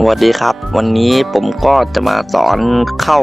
สวัสดีครับ วันนี้ผมก็จะมาสอนเข้า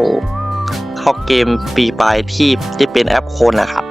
เข้าเกมฟรีไฟที่ที่เป็นแอปโคนนะครับ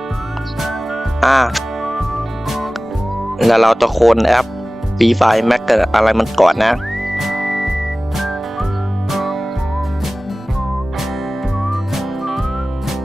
อ่า แล้วเราจะโคนแอปฟรีไฟแม็กกับอะไรมันก่อนนะ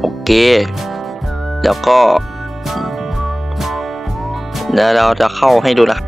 โอเค แล้วก็เดี๋ยวเราจะเข้าให้ดูนะ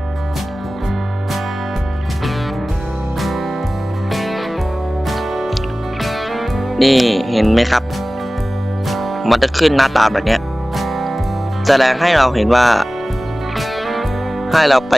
นี่เห็นไหมครับ มันจะขึ้นหน้าตาแบบนี้แสดงให้เราเห็นว่า ให้เราไป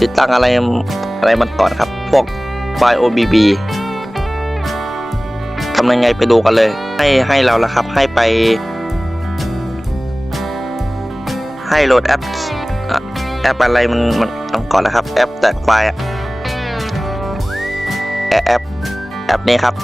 ติดตั้งอะไรอะไรมันก่อนครับ พวกไฟล์ OBB ทำยังไงไปดูกันเลย ให้ให้เราละครับ ให้ไป ให้โหลดแอปแอปอะไรมันมันมันก่อนนะครับ แอปแตกไฟล์อะแอปแอปแอปนี้ครับ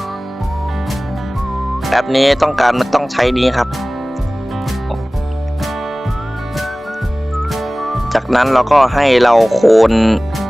แอปนี้ต้องการมันต้องใช้นี้ครับ จากนั้นเราก็ให้เราโคน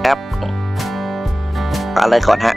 แอป อะไรก่อนฮะ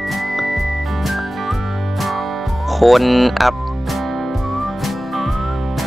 โคนแอป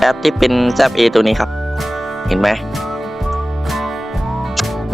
แอปที่เป็นแซบเอตัวนี้ครับ เห็นไหม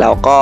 เราก็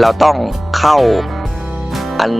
เราต้องเข้าอัน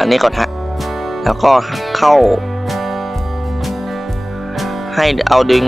อันนี้ก่อนฮะ แล้วก็ เข้า ให้เอาดึง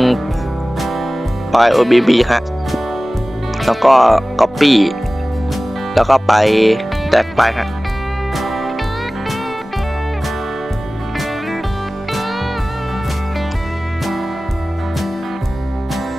ไฟล์ OBB ฮะ แล้วก็ Copy แล้วก็ไปแตกไปฮะ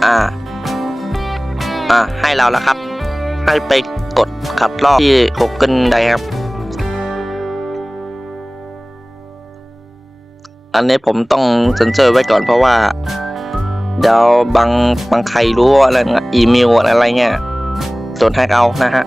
อ่า อ่า ให้เราแล้วครับ ให้ไปกดขัดลอกที่ Google ได้ครับ อันนี้ผมต้องเซ็นเซอร์ไว้ก่อนเพราะว่า เดี๋ยวบางบางใครรู้ว่าอะไรนะอีเมลอะไรเงี้ยโดนแฮกเอานะฮะ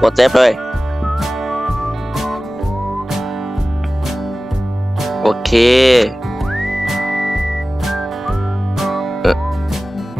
กดเซฟเลย โอเค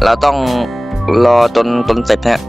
เราต้องรอจนจนเสร็จฮะ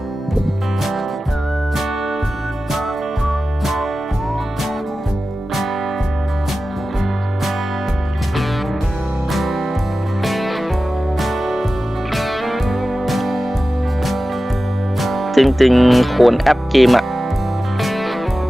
จริง ๆ โคนแอปเกมอะ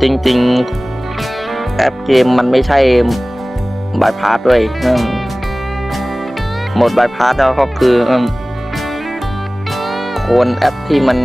จริง ๆ แอปเกมมันไม่ใช่บายพาสด้วยหมดบายพาสแล้วก็คือโคนแอปที่มัน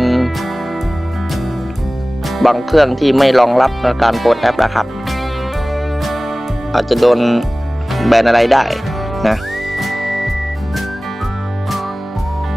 บางเครื่องที่ไม่รองรับการโคนแอปนะครับ อาจจะโดนแบนอะไรได้นะ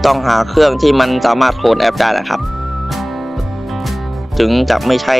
ต้องหาเครื่องที่มันสามารถโคนแอปได้นะครับ ถึงจะไม่ใช่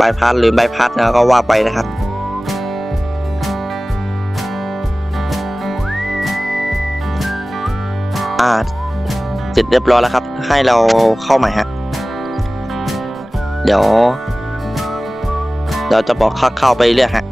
บายพาสหรือบายพาสนะก็ว่าไปนะครับอ่าเสร็จเรียบร้อยแล้วครับ ให้เราเข้าใหม่ฮะ เดี๋ยว เราจะบอกค่าเข้าไปเรื่อยฮะ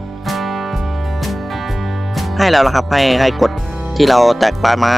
ให้เราแล้วครับ ให้ให้กดที่เราแตกปลายมา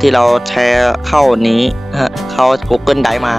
ที่เราแชร์เข้านี้เข้า Google Drive มา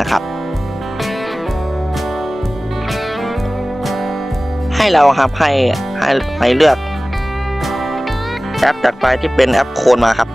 นะครับ ให้เราครับให้ให้ให้เลือกแอปจากไฟที่เป็นแอปโคนมาครับ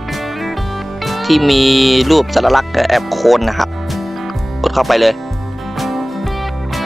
ที่มีรูปสัญลักษณ์แอปโคนนะครับ กดเข้าไปเลย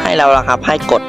ให้เราครับให้กด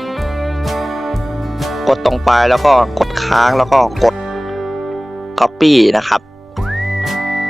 กดตรงไฟล์แล้วก็กดค้างแล้วก็กด Copy นะครับ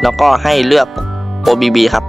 แล้วก็ให้เลือก OBB ครับ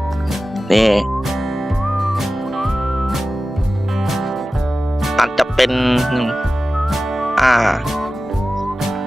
นี่อาจจะเป็น อ่า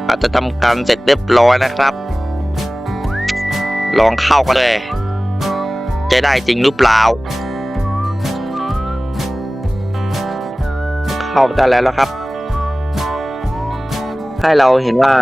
อาจจะทำการเสร็จเรียบร้อยนะครับ ลองเข้ากันเลย จะได้จริงหรือเปล่า เข้าได้แล้วครับ ให้เราเห็นว่า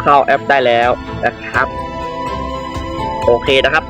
เข้าแอปได้แล้วนะครับ โอเคนะครับ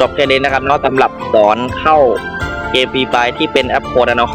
จบแค่นี้นะครับเนาะสำหรับสอนเข้าเกมฟรีไฟที่เป็นแอปโคดนะเนาะ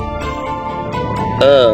เออ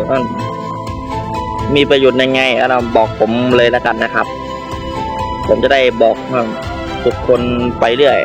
มีประโยชน์ยังไงอะเราบอกผมเลยแล้วกันนะครับ ผมจะได้บอกทุกคนไปเรื่อย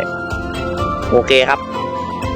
โอเคครับ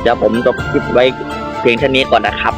เดี๋ยวผมจบคลิปไว้เพียงเท่านี้ก่อนนะครับ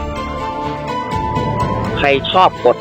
ใครชอบกด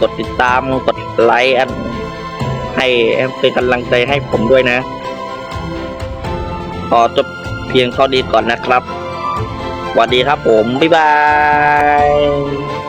กดติดตามกดไลค์ ให้เป็นกำลังใจให้ผมด้วยนะ ขอจบเพียงเท่านี้ก่อนนะครับสวัสดีครับผม บ๊ายบาย